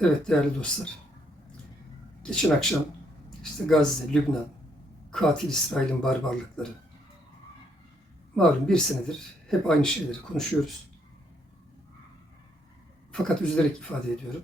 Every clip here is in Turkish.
Evet değerli dostlar. Geçen akşam işte Gazze, Lübnan, katil İsrail'in barbarlıkları. Malum bir senedir hep aynı şeyleri konuşuyoruz. Fakat üzülerek ifade ediyorum.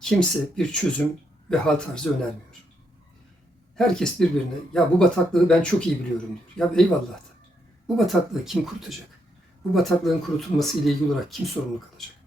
Kimse bir çözüm ve hal tarzı önermiyor. Herkes birbirine ya bu bataklığı ben çok iyi biliyorum diyor. Ya eyvallah da. Bu bataklığı kim kurutacak? Bu bataklığın kurutulması ile ilgili olarak kim sorumlu kalacak?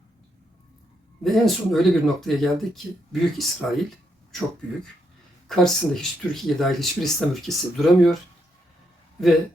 Ve en son öyle bir noktaya geldik ki Büyük İsrail çok büyük. Karşısında hiç Türkiye dahil hiçbir İslam ülkesi duramıyor. Ve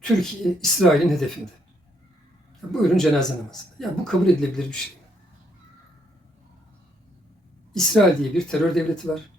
Türkiye İsrail'in hedefinde. Ya buyurun cenaze namazına. Ya bu kabul edilebilir bir şey mi? İsrail diye bir terör devleti var.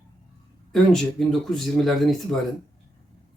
Önce 1920'lerden itibaren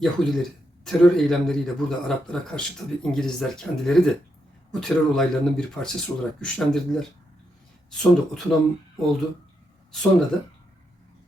Yahudileri terör eylemleriyle burada Araplara karşı tabii İngilizler kendileri de bu terör olaylarının bir parçası olarak güçlendirdiler. Sonra otonom oldu. Sonra da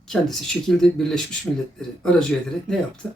kendisi çekildi. Birleşmiş Milletleri aracı ederek ne yaptı?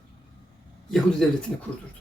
Yahudi devletini kurdurdu.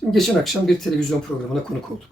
Şimdi geçen akşam bir televizyon programına konuk olduk.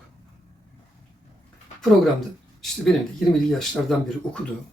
Programda işte benim de 20'li yaşlardan beri okuduğum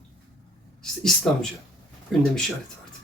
işte İslamcı ünlem işareti vardı.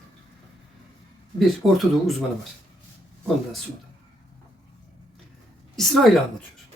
Bir Ortadoğu uzmanı var. Ondan sonra. İsrail'i anlatıyor.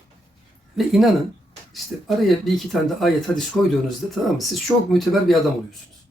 Ve inanın işte araya bir iki tane de ayet hadis koyduğunuzda tamam mı? Siz çok müteber bir adam oluyorsunuz.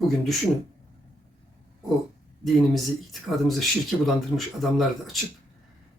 Bugün düşünün o dinimizi, itikadımızı şirke bulandırmış adamlar da açıp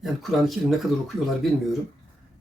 yani Kur'an-ı Kerim ne kadar okuyorlar bilmiyorum.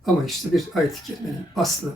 Ama işte bir ayet-i kerimenin aslı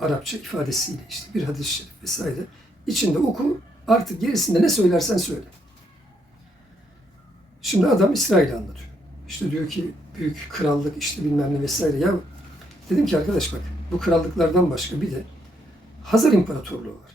Arapça ifadesiyle işte bir şerif vesaire içinde oku artık gerisinde ne söylersen söyle. Şimdi adam İsrail'i anlatıyor. İşte diyor ki büyük krallık işte bilmem ne vesaire. Ya dedim ki arkadaş bak bu krallıklardan başka bir de Hazar İmparatorluğu var.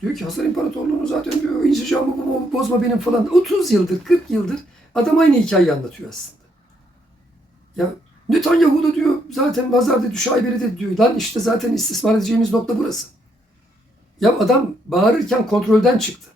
Diyor ki Hazar İmparatorluğu'nu zaten diyor insicamı bu bozma benim falan. 30 yıldır 40 yıldır adam aynı hikayeyi anlatıyor aslında. Ya Netanyahu da diyor zaten Hazar dedi Şaibeli de diyor. Lan işte zaten istismar edeceğimiz nokta burası. Ya adam bağırırken kontrolden çıktı.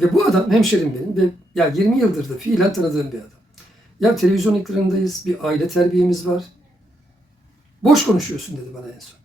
Ve bu adam hemşerim benim ve ya 20 yıldır da fiilen tanıdığım bir adam. Ya televizyon ekranındayız, bir aile terbiyemiz var. Boş konuşuyorsun dedi bana en son.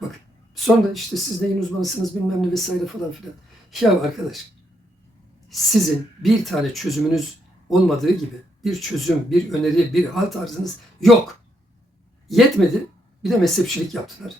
Bak sonra işte siz neyin uzmanısınız bilmem ne vesaire falan filan. Ya arkadaş sizin bir tane çözümünüz olmadığı gibi bir çözüm, bir öneri, bir hal tarzınız yok. Yetmedi bir de mezhepçilik yaptılar.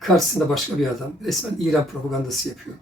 Karşısında başka bir adam resmen İran propagandası yapıyor.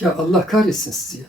Ya Allah kahretsin sizi ya.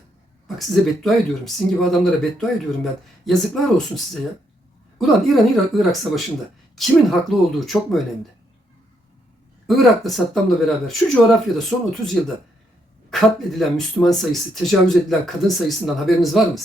Bak size beddua ediyorum. Sizin gibi adamlara beddua ediyorum ben. Yazıklar olsun size ya. Ulan İran Irak, savaşında kimin haklı olduğu çok mu önemli? Irak'ta Saddam'la beraber şu coğrafyada son 30 yılda katledilen Müslüman sayısı, tecavüz edilen kadın sayısından haberiniz var mı?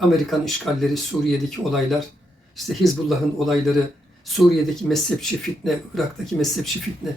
Amerikan işgalleri, Suriye'deki olaylar, işte Hizbullah'ın olayları, Suriye'deki mezhepçi fitne, Irak'taki mezhepçi fitne.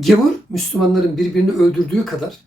Gevur Müslümanların birbirini öldürdüğü kadar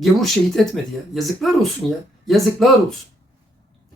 gevur şehit etmedi ya. Yazıklar olsun ya. Yazıklar olsun.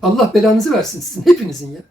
Allah belanızı versin sizin hepinizin ya.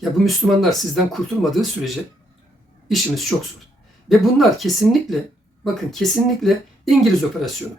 Ya bu Müslümanlar sizden kurtulmadığı sürece işimiz çok zor. Ve bunlar kesinlikle bakın kesinlikle İngiliz operasyonu.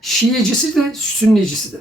Şiicisi de Sünnicisi de.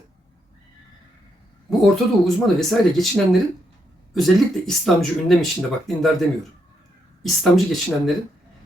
Bu Ortadoğu uzmanı vesaire geçinenlerin özellikle İslamcı ünlem içinde bak dindar demiyorum. İslamcı geçinenlerin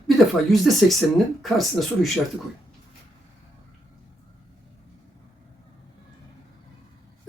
bir defa yüzde sekseninin karşısına soru işareti koyun.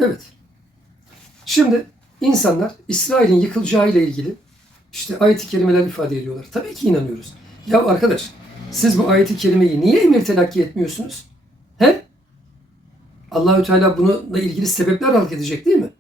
Evet. Şimdi insanlar İsrail'in yıkılacağı ile ilgili işte ayet-i kerimeler ifade ediyorlar. Tabii ki inanıyoruz. Ya arkadaş siz bu ayet-i kerimeyi niye emir telakki etmiyorsunuz? He? Allahü Teala bununla ilgili sebepler halk edecek değil mi?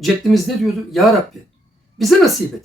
Ceddimiz ne diyordu? Ya Rabbi bize nasip et.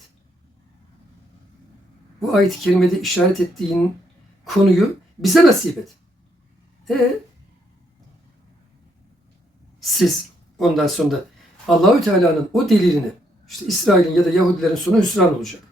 Bu ayet-i kerimede işaret ettiğin konuyu bize nasip et. E siz ondan sonra Allahü Teala'nın o delilini işte İsrail'in ya da Yahudilerin sonu hüsran olacak.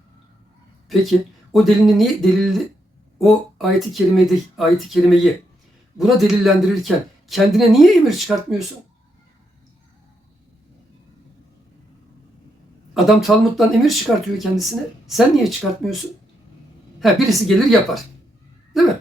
Peki o delilini niye delilli o ayeti kerimede ayeti kerimeyi buna delillendirirken kendine niye emir çıkartmıyorsun? Adam Talmud'dan emir çıkartıyor kendisine. Sen niye çıkartmıyorsun? Ha birisi gelir yapar. Değil mi?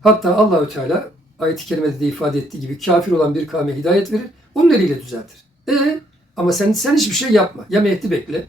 Hatta Allahü Teala ayet-i kerimede de ifade ettiği gibi kafir olan bir kavme hidayet verir. Onun eliyle düzeltir. E Ama sen sen hiçbir şey yapma. Ya Mehdi bekle.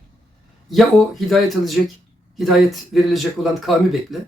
Ya o hidayet alacak, hidayet verilecek olan kavmi bekle.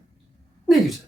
Ne güzel.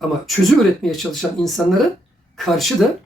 Ama çözüm üretmeye çalışan insanlara karşı da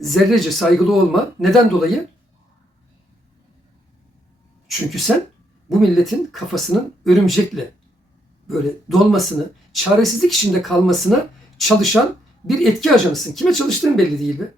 zerrece saygılı olma. Neden dolayı? Çünkü sen bu milletin kafasının örümcekle böyle dolmasını, çaresizlik içinde kalmasına çalışan bir etki ajanısın. Kime çalıştığın belli değil be.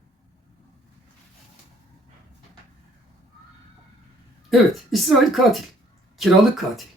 Evet, İsrail katil. Kiralık katil.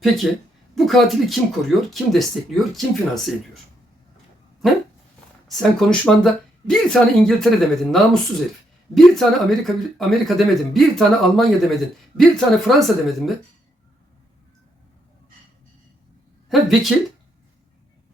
Peki bu katili kim koruyor, kim destekliyor, kim finanse ediyor? He? Sen konuşmanda bir tane İngiltere demedin, namussuz herif. Bir tane Amerika Amerika demedin, bir tane Almanya demedin, bir tane Fransa demedin mi? He, vekil,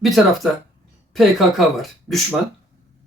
bir tarafta PKK var, düşman.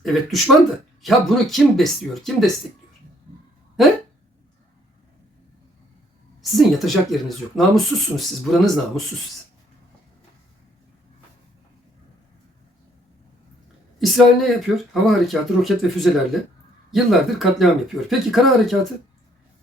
Evet düşman da. Ya bunu kim besliyor, kim destekliyor? He? Sizin yatacak yeriniz yok. Namussuzsunuz siz. Buranız namussuz. İsrail ne yapıyor? Hava harekatı, roket ve füzelerle yıllardır katliam yapıyor. Peki kara harekatı?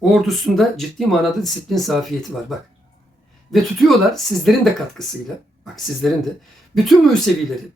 Ordusunda ciddi manada disiplin zafiyeti var bak. Ve tutuyorlar sizlerin de katkısıyla, bak sizlerin de, bütün Musevileri,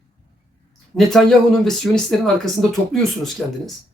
Netanyahu'nun ve Siyonistlerin arkasında topluyorsunuz kendiniz.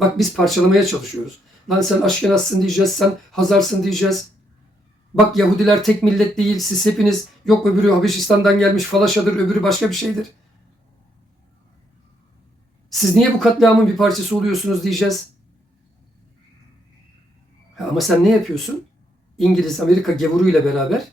Bak biz parçalamaya çalışıyoruz. Lan sen Aşkenazsın diyeceğiz, sen Hazarsın diyeceğiz. Bak Yahudiler tek millet değil, siz hepiniz yok öbürü Habeşistan'dan gelmiş falaşadır, öbürü başka bir şeydir. Siz niye bu katliamın bir parçası oluyorsunuz diyeceğiz. Ha, ama sen ne yapıyorsun? İngiliz, Amerika gavuruyla beraber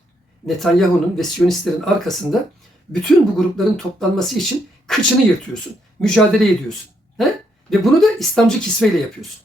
Netanyahu'nun ve Siyonistlerin arkasında bütün bu grupların toplanması için kıçını yırtıyorsun. Mücadele ediyorsun. He? Ve bunu da İslamcı kisveyle yapıyorsun.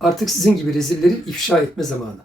Artık sizin gibi rezilleri ifşa etme zamanı.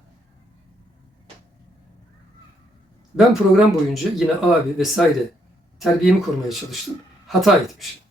Ben program boyunca yine abi vesaire terbiyemi korumaya çalıştım. Hata etmişim.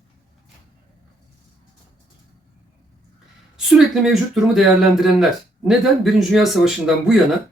Sürekli mevcut durumu değerlendirenler neden Birinci Dünya Savaşı'ndan bu yana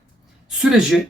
süreci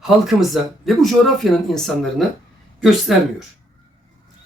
halkımıza ve bu coğrafyanın insanlarına göstermiyor?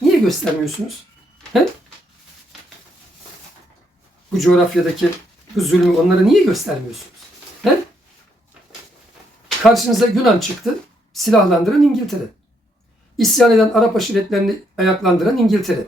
Niye göstermiyorsunuz? He? Bu coğrafyadaki bu zulmü onlara niye göstermiyorsunuz? He? Karşınıza Yunan çıktı, silahlandıran İngiltere. İsyan eden Arap aşiretlerini ayaklandıran İngiltere.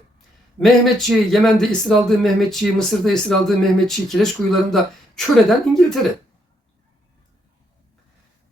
Mehmetçiyi, Yemen'de esir aldığı Mehmetçiyi, Mısır'da esir aldığı Mehmetçiyi kireç kuyularında kör eden İngiltere.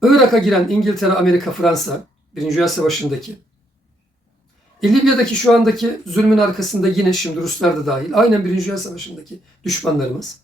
Irak'a giren İngiltere, Amerika, Fransa, Birinci Dünya Savaşı'ndaki. E, Libya'daki şu andaki zulmün arkasında yine şimdi Ruslar da dahil. Aynen Birinci Dünya Savaşı'ndaki düşmanlarımız.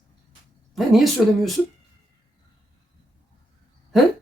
He, niye söylemiyorsun? He?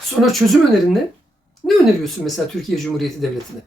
Sonra çözüm önerin ne? Ne öneriyorsun mesela Türkiye Cumhuriyeti Devleti'ne?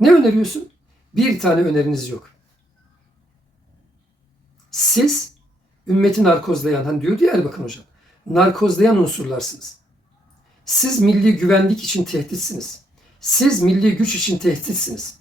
Ne öneriyorsun? Bir tane öneriniz yok. Siz ümmeti narkozlayan, hani diyordu ya Erbakan Hocam, narkozlayan unsurlarsınız. Siz milli güvenlik için tehditsiniz. Siz milli güç için tehditsiniz.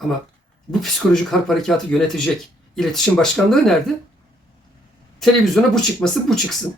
Ama bu psikolojik harp harekatı yönetecek iletişim başkanlığı nerede? Televizyona bu çıkması bu çıksın.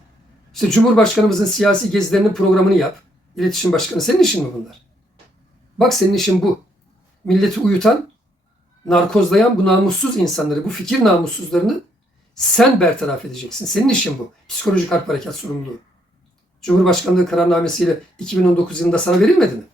İşte Cumhurbaşkanımızın siyasi gezilerinin programını yap. İletişim başkanı senin işin mi bunlar? Bak senin işin bu. Milleti uyutan, narkozlayan bu namussuz insanları, bu fikir namussuzlarını sen bertaraf edeceksin. Senin işin bu. Psikolojik harp harekat sorumluluğu. Cumhurbaşkanlığı kararnamesiyle 2019 yılında sana verilmedi mi?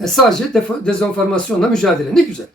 E sadece dezenformasyonla mücadele. Ne güzel.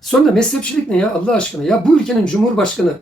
Sonra mezhepçilik ne ya Allah aşkına? Ya bu ülkenin cumhurbaşkanı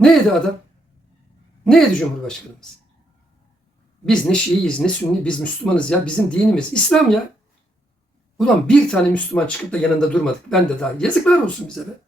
ne edi adam? Ne edi cumhurbaşkanımız? Biz ne Şiiyiz ne Sünni biz Müslümanız ya. Bizim dinimiz İslam ya. Ulan bir tane Müslüman çıkıp da yanında durmadık. Ben de dahil. Yazıklar olsun bize be.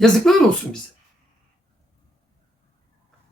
Yazıklar olsun bize.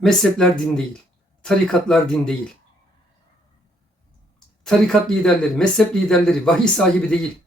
Mezhepler din değil. Tarikatlar din değil. Tarikat liderleri, mezhep liderleri vahiy sahibi değil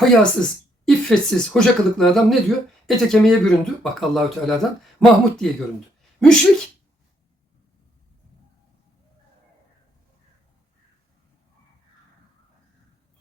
hayasız, iffetsiz, hoca kılıklı adam ne diyor? Ete kemiğe büründü. Bak Allahü Teala'dan Mahmut diye göründü. Müşrik.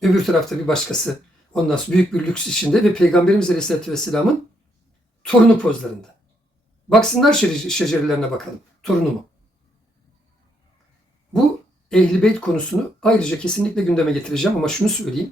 Öbür tarafta bir başkası. Ondan sonra büyük bir lüks içinde ve Peygamberimiz Aleyhisselatü Vesselam'ın torunu pozlarında. Baksınlar şece- şecerilerine bakalım. Torunumu. Bu Ehl-i Beyt konusunu ayrıca kesinlikle gündeme getireceğim ama şunu söyleyeyim.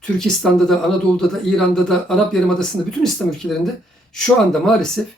Türkistan'da da, Anadolu'da da, İran'da da, Arap Yarımadası'nda, bütün İslam ülkelerinde şu anda maalesef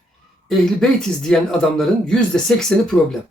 Ehl-i Beytiz diyen adamların yüzde sekseni problem.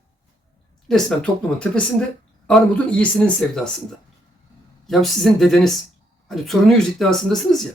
Resmen toplumun tepesinde, armudun iyisinin sevdasında. Ya sizin dedeniz, hani torunuyuz iddiasındasınız ya.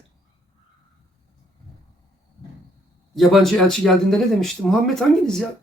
Yabancı elçi geldiğinde ne demişti? Muhammed hanginiz ya?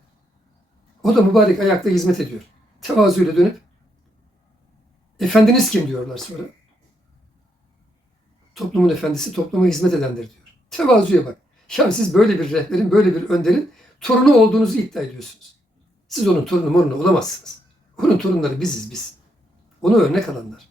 O da mübarek ayakta hizmet ediyor. Tevazuyla dönüp Efendiniz kim diyorlar sonra. Toplumun efendisi topluma hizmet edendir diyor. Tevazuya bak. Ya siz böyle bir rehberin, böyle bir önderin torunu olduğunuzu iddia ediyorsunuz. Siz onun torunu morunu olamazsınız. Onun torunları biziz biz. Onu örnek alanlar.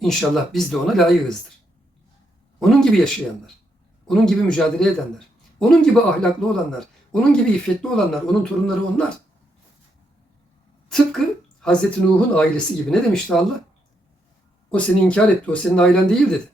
İnşallah biz de ona layığızdır. Onun gibi yaşayanlar. Onun gibi mücadele edenler. Onun gibi ahlaklı olanlar. Onun gibi iffetli olanlar. Onun torunları onlar. Tıpkı Hazreti Nuh'un ailesi gibi. Ne demişti Allah? O seni inkar etti. O senin ailen değil dedi.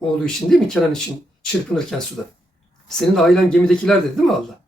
Oğlu için değil mi? Kenan için çırpınırken suda. Senin ailen gemidekiler dedi değil mi Allah?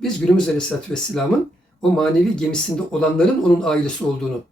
Biz günümüz Aleyhisselatü Vesselam'ın o manevi gemisinde olanların onun ailesi olduğunu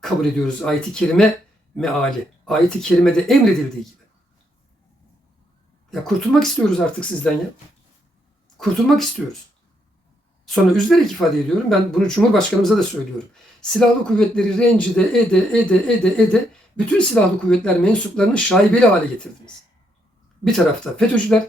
kabul ediyoruz. Ayet-i Kerime meali. Ayet-i Kerime'de emredildiği gibi. Ya kurtulmak istiyoruz artık sizden ya. Kurtulmak istiyoruz. Sonra üzülerek ifade ediyorum. Ben bunu Cumhurbaşkanımıza da söylüyorum. Silahlı kuvvetleri rencide ede ede ede ede bütün silahlı kuvvetler mensuplarını şaibeli hale getirdiniz. Bir tarafta FETÖ'cüler,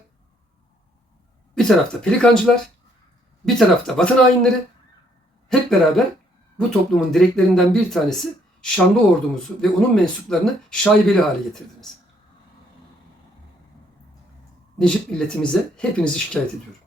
bir tarafta pelikancılar, bir tarafta vatan hainleri hep beraber bu toplumun direklerinden bir tanesi şanlı ordumuzu ve onun mensuplarını şaibeli hale getirdiniz. Necip milletimize hepinizi şikayet ediyorum.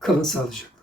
Kalın sağlıcakla.